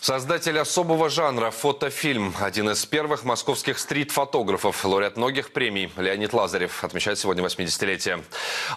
Создатель особого жанра фотофильм, один из первых московских стрит-фотографов, лауреат многих премий Леонид Лазарев отмечает сегодня 80-летие.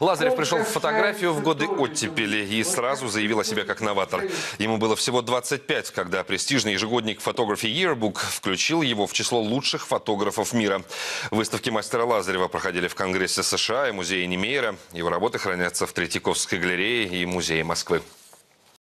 Лазарев пришел в фотографию в годы оттепели и сразу заявил о себе как новатор. Ему было всего 25, когда престижный ежегодник Photography Yearbook включил его в число лучших фотографов мира. Выставки мастера Лазарева проходили в Конгрессе США и Музее Немейра. Его работы хранятся в Третьяковской галерее и Музее Москвы.